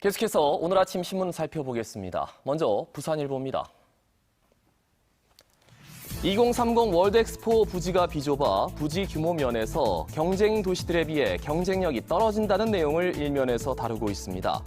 계속해서 오늘 아침 신문 살펴보겠습니다. 먼저 부산일보입니다. 2030 월드엑스포 부지가 비좁아 부지 규모 면에서 경쟁 도시들에 비해 경쟁력이 떨어진다는 내용을 일면에서 다루고 있습니다.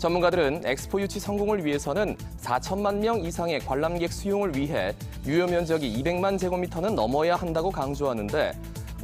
전문가들은 엑스포 유치 성공을 위해서는 4천만 명 이상의 관람객 수용을 위해 유효 면적이 200만 제곱미터는 넘어야 한다고 강조하는데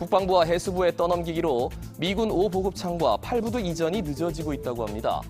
국방부와 해수부에 떠넘기기로 미군 5보급창과 8부도 이전이 늦어지고 있다고 합니다.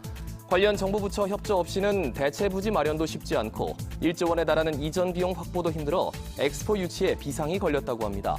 관련 정부 부처 협조 없이는 대체 부지 마련도 쉽지 않고 1조 원에 달하는 이전 비용 확보도 힘들어 엑스포 유치에 비상이 걸렸다고 합니다.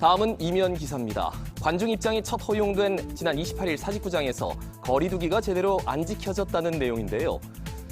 다음은 이면 기사입니다. 관중 입장이 첫 허용된 지난 28일 사직구장에서 거리두기가 제대로 안 지켜졌다는 내용인데요.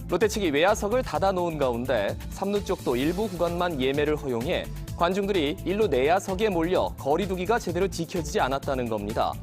롯데 측이 외야석을 닫아놓은 가운데 삼루 쪽도 일부 구간만 예매를 허용해 관중들이 일루 내야석에 몰려 거리두기가 제대로 지켜지지 않았다는 겁니다.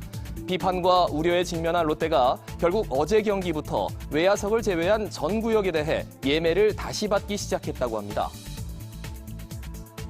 비판과 우려에 직면한 롯데가 결국 어제 경기부터 외야석을 제외한 전 구역에 대해 예매를 다시 받기 시작했다고 합니다.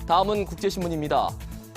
다음은 국제신문입니다.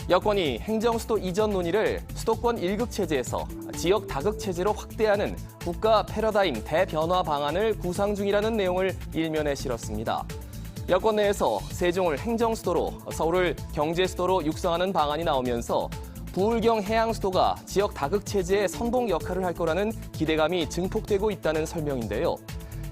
여권이 행정수도 이전 논의를 수도권 1급 체제에서 지역 다급 체제로 확대하는 국가 패러다임 대변화 방안을 구상 중이라는 내용을 일면에 실었습니다. 여권 내에서 세종을 행정수도로 서울을 경제수도로 육성하는 방안이 나오면서 부울경 해양수도가 지역 다극 체제의 선봉 역할을 할 거라는 기대감이 증폭되고 있다는 설명인데요.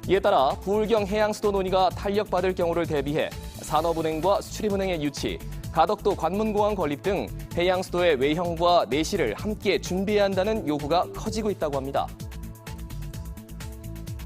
이에 따라 부울경 해양수도 논의가 탄력받을 경우를 대비해 산업은행과 수출입은행의 유치, 가덕도 관문공항 건립 등 해양수도의 외형과 내실을 함께 준비해야 한다는 요구가 커지고 있다고 합니다.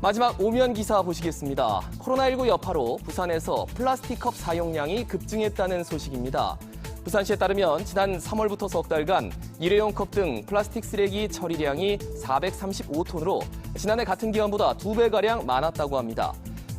마지막 오면 기사 보시겠습니다. 코로나19 여파로 부산에서 플라스틱 컵 사용량이 급증했다는 소식입니다. 부산시에 따르면 지난 3월부터 석 달간 일회용 컵 등 플라스틱 쓰레기 처리량이 435톤으로 지난해 같은 기간보다 두 배가량 많았다고 합니다.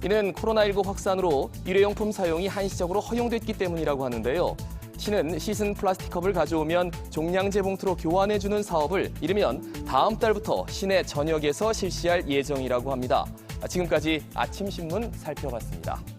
이는 코로나19 확산으로 일회용품 사용이 한시적으로 허용됐기 때문이라고 하는데요. 시는 시즌 플라스틱 컵을 가져오면 종량제 봉투로 교환해주는 사업을 이르면 다음 달부터 시내 전역에서 실시할 예정이라고 합니다. 지금까지 아침 신문 살펴봤습니다.